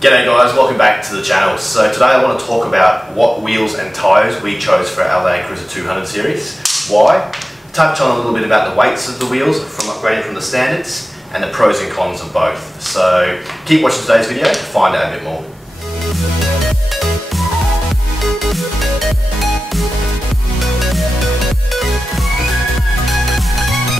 G'day guys, welcome back to the channel. So today I want to talk about what wheels and tyres we chose for our Land Cruiser 200 series. Why? Touch on a little bit about the weights of the wheels from upgrading from the standards and the pros and cons of both. So keep watching today's video to find out a bit more.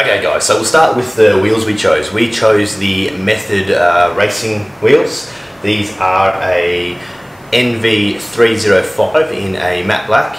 Okay guys, so we'll start with the wheels we chose. We chose the Method uh, Racing wheels. These are a NV305 in a matte black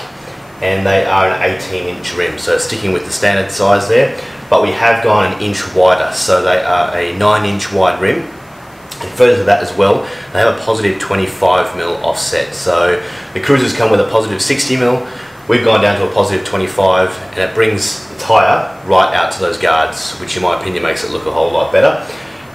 and they are an 18 inch rim, so sticking with the standard size there. But we have gone an inch wider, so they are a 9 inch wide rim. And further to that as well, they have a positive 25 mil offset. So the cruisers come with a positive 60 mil, we've gone down to a positive 25 and it brings the tyre right out to those guards, which in my opinion makes it look a whole lot better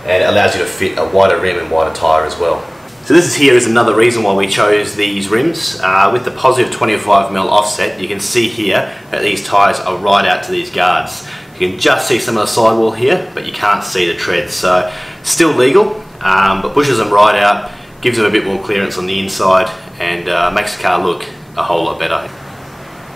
and it allows you to fit a wider rim and wider tyre as well. So this is here is another reason why we chose these rims. Uh, with the positive 25mm offset, you can see here that these tyres are right out to these guards. You can just see some of the sidewall here, but you can't see the treads. So still legal, um, but pushes them right out, gives them a bit more clearance on the inside and uh, makes the car look a whole lot better.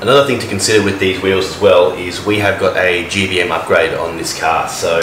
Another thing to consider with these wheels as well is we have got a GVM upgrade on this car. So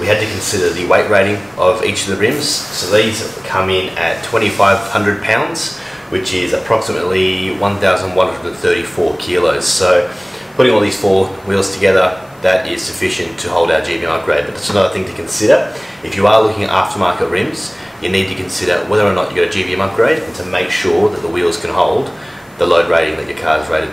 we had to consider the weight rating of each of the rims. So these come in at 2,500 pounds, which is approximately 1,134 kilos. So putting all these four wheels together, that is sufficient to hold our GVM upgrade. But that's another thing to consider. If you are looking at aftermarket rims, you need to consider whether or not you got a GVM upgrade and to make sure that the wheels can hold the load rating that your car is rated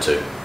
to.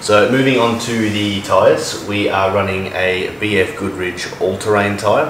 So moving on to the tyres, we are running a BF Goodrich all-terrain tyre.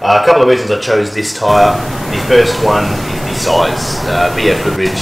Uh, a couple of reasons I chose this tyre. The first one is the size. Uh, BF Goodrich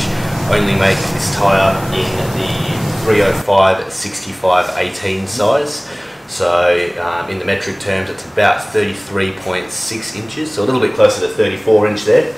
only makes this tyre in the 305 65 18 size. So um, in the metric terms it's about 33.6 inches, so a little bit closer to 34 inch there.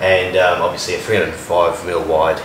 And um, obviously a 305 mil wide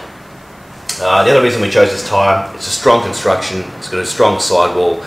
uh, the other reason we chose this tyre, it's a strong construction, it's got a strong sidewall,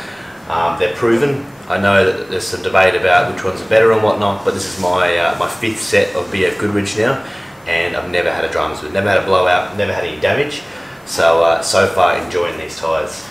um, they're proven. I know that there's some debate about which ones are better and whatnot, but this is my uh, my fifth set of BF Goodrich now, and I've never had a dramas with, never had a blowout, never had any damage. So uh, so far enjoying these tyres.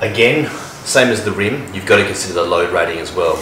Again, same as the rim, you've got to consider the load rating as well.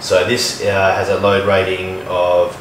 So this uh, has a load rating of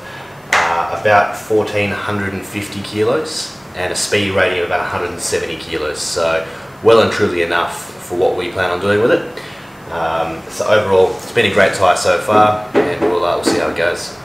uh, about 1450 kilos and a speed rating of about 170 kilos. So well and truly enough for what we plan on doing with it. Um, so overall, it's been a great tyre so far, and we'll, uh, we'll see how it goes.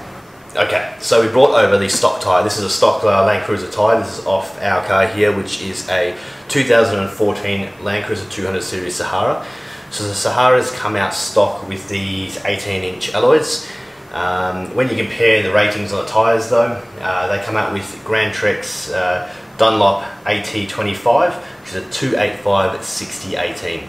Okay, so we brought over the stock tyre. This is a stock uh, Land Cruiser tyre. This is off our car here, which is a 2014 Land Cruiser 200 Series Sahara. So the Saharas come out stock with these 18 inch alloys. Um, when you compare the ratings on the tyres though, uh, they come out with Grand Trex uh, Dunlop AT25, which is a 285 at 60 18.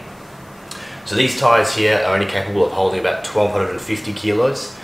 So these tyres here are only capable of holding about 1250 kilos.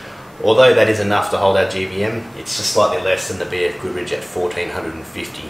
Although that is enough to hold our GVM, it's just slightly less than the BF Goodrich at 1450.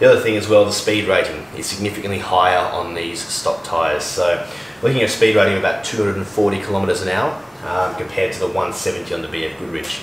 The other thing as well, the speed rating is significantly higher on these stock tyres. So looking at a speed rating of about 240 kilometres an hour um, compared to the 170 on the BF Goodrich.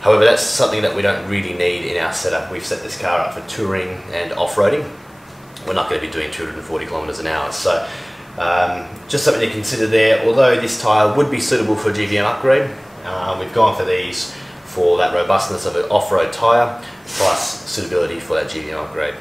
However, that's something that we don't really need in our setup. We've set this car up for touring and off-roading. We're not going to be doing 240 kilometres an hour. So um, just something to consider there. Although this tyre would be suitable for a GVM upgrade, um, we've gone for these for that robustness of an off-road tyre plus suitability for that GVM upgrade.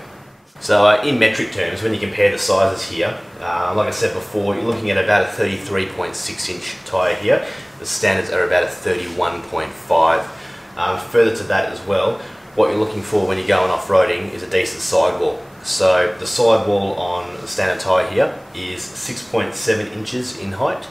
So uh, in metric terms, when you compare the sizes here, uh, like I said before, you're looking at about a 33.6 inch tyre here. The standards are about a 31.5 um, further to that as well, what you're looking for when you're going off-roading is a decent sidewall. So the sidewall on the standard tyre here is 6.7 inches in height.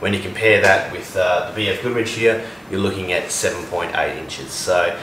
When you compare that with uh, the BF Goodrich here, you're looking at 7.8 inches. So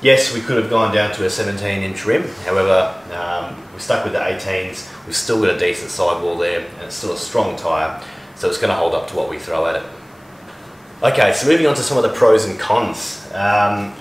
yes, we could have gone down to a 17 inch rim. However, um, we stuck with the 18s. We've still got a decent sidewall there and it's still a strong tyre. So it's going to hold up to what we throw at it. Okay, so moving on to some of the pros and cons. Um,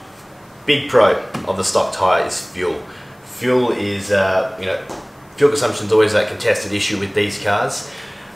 big pro of the stock tyre is fuel. Fuel is, uh, you know, fuel consumption is always a contested issue with these cars.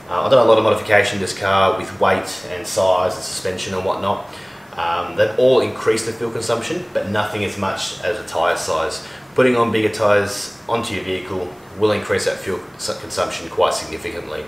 Uh, I've done a lot of modification to this car with weight and size and suspension and whatnot. Um, they've all increased the fuel consumption, but nothing as much as a tyre size. Putting on bigger tyres onto your vehicle will increase that fuel consumption quite significantly.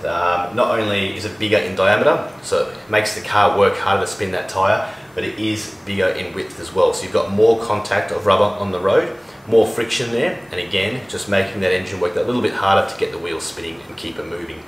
Um, not only is it bigger in diameter, so it makes the car work harder to spin that tyre, but it is bigger in width as well. So you've got more contact of rubber on the road, more friction there, and again, just making that engine work a little bit harder to get the wheels spinning and keep it moving.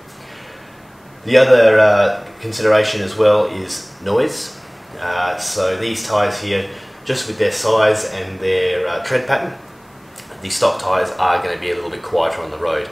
The other uh, consideration as well is noise. Uh, so these tyres here, just with their size and their uh, tread pattern, the stock tyres are going to be a little bit quieter on the road.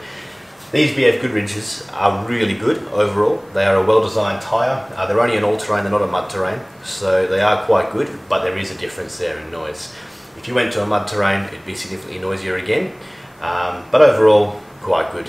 These BF Goodriches are really good overall. They are a well-designed tyre. Uh, they're only an all-terrain, they're not a mud terrain, so they are quite good, but there is a difference there in noise. If you went to a mud terrain, it'd be significantly noisier again, um, but overall, quite good.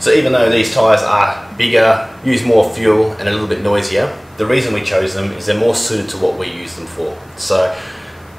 So even though these tyres are bigger, use more fuel and a little bit noisier, the reason we chose them is they're more suited to what we use them for. So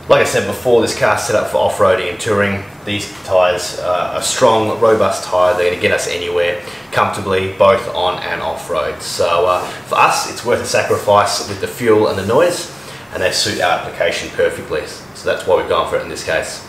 like I said before, this car's set up for off-roading and touring. These tyres are a strong, robust tyre. They're going to get us anywhere comfortably, both on and off-road. So uh, for us, it's worth a sacrifice with the fuel and the noise, and they suit our application perfectly. So that's why we've gone for it in this case.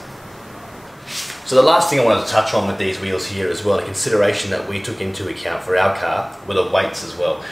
So the last thing I wanted to touch on with these wheels here as well, a consideration that we took into account for our car were the weights as well.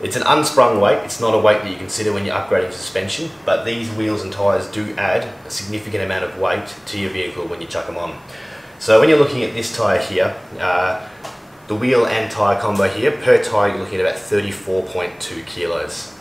It's an unsprung weight, it's not a weight that you consider when you're upgrading suspension, but these wheels and tyres do add a significant amount of weight to your vehicle when you chuck them on. So when you're looking at this tyre here, uh, the wheel and tyre combo here, per tyre you're looking at about 34.2 kilos.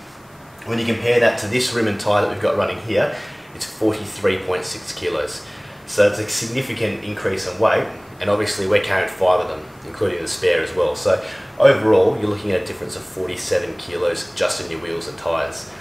When you compare that to this rim and tyre that we've got running here, it's 43.6 kilos. So it's a significant increase in weight, and obviously we're carrying five of them, including the spare as well. So overall, you're looking at a difference of 47 kilos just in your wheels and tyres.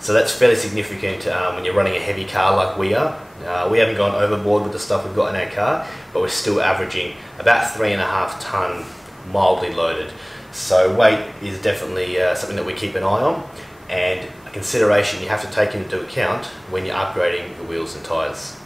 So that's fairly significant um, when you're running a heavy car like we are. Uh, we haven't gone overboard with the stuff we've got in our car, but we're still averaging about three and a half tonne mildly loaded. So weight is definitely uh, something that we keep an eye on and a consideration you have to take into account when you're upgrading your wheels and tyres.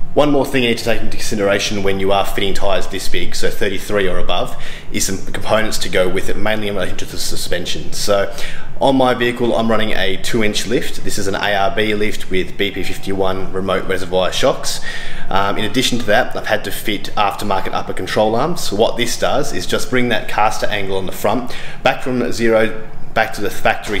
One more thing you need to take into consideration when you are fitting tyres this big, so 33 or above, is some components to go with it, mainly in relation to the suspension. So on my vehicle, I'm running a two inch lift. This is an ARB lift with BP51 remote reservoir shocks. Um, in addition to that, I've had to fit aftermarket upper control arms. So what this does is just bring that caster angle on the front back from zero back to the factory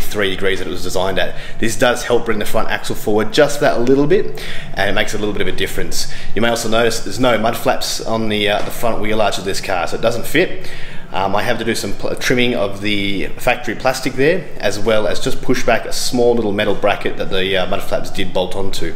three degrees that it was designed at. This does help bring the front axle forward just that a little bit and it makes a little bit of a difference. You may also notice there's no mud flaps on the, uh, the front wheel arch of this car so it doesn't fit. Um, I have to do some trimming of the factory plastic there as well as just push back a small little metal bracket that the uh, mud flaps did bolt onto.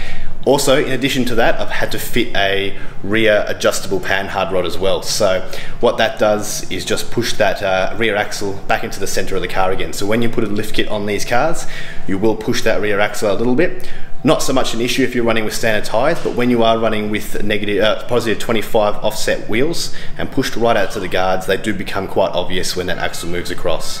Also, in addition to that, I've had to fit a rear adjustable panhard rod as well. So what that does is just push that uh, rear axle back into the center of the car again. So when you put a lift kit on these cars, you will push that rear axle a little bit. Not so much an issue if you're running with standard tyres, but when you are running with negative, uh, positive 25 offset wheels and pushed right out to the guards, they do become quite obvious when that axle moves across.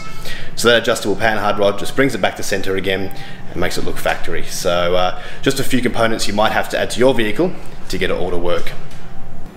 So that adjustable panhard rod just brings it back to center again and makes it look factory. So uh, just a few components you might have to add to your vehicle to get it all to work.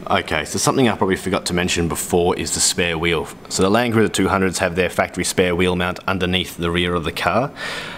Okay, so something I probably forgot to mention before is the spare wheel. So the Land Cruiser 200s have their factory spare wheel mount underneath the rear of the car.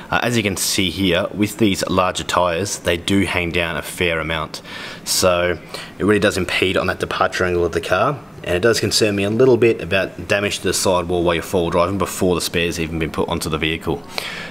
Uh, as you can see here, with these larger tyres, they do hang down a fair amount. So it really does impede on that departure angle of the car. And it does concern me a little bit about damage to the sidewall while you're forward driving before the spares even been put onto the vehicle.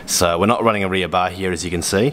So we're not running a rear bar here as you can see.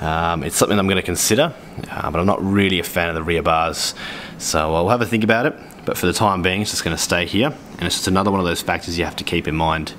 Um, it's something I'm going to consider, uh, but I'm not really a fan of the rear bars. So I'll have a think about it, but for the time being it's just going to stay here, and it's just another one of those factors you have to keep in mind.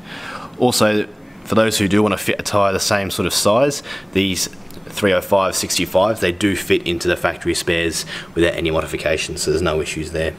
Also, for those who do want to fit a tyre the same sort of size, these 305 65 they do fit into the factory spares without any modifications, so there's no issues there.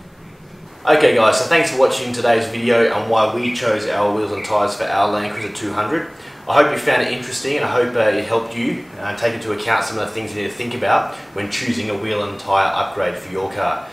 Okay guys, so thanks for watching today's video on why we chose our wheels and tyres for our Land Cruiser 200. I hope you found it interesting and I hope uh, it helped you uh, take into account some of the things you need to think about when choosing a wheel and tyre upgrade for your car.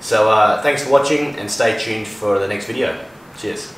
So uh, thanks for watching and stay tuned for the next video. Cheers.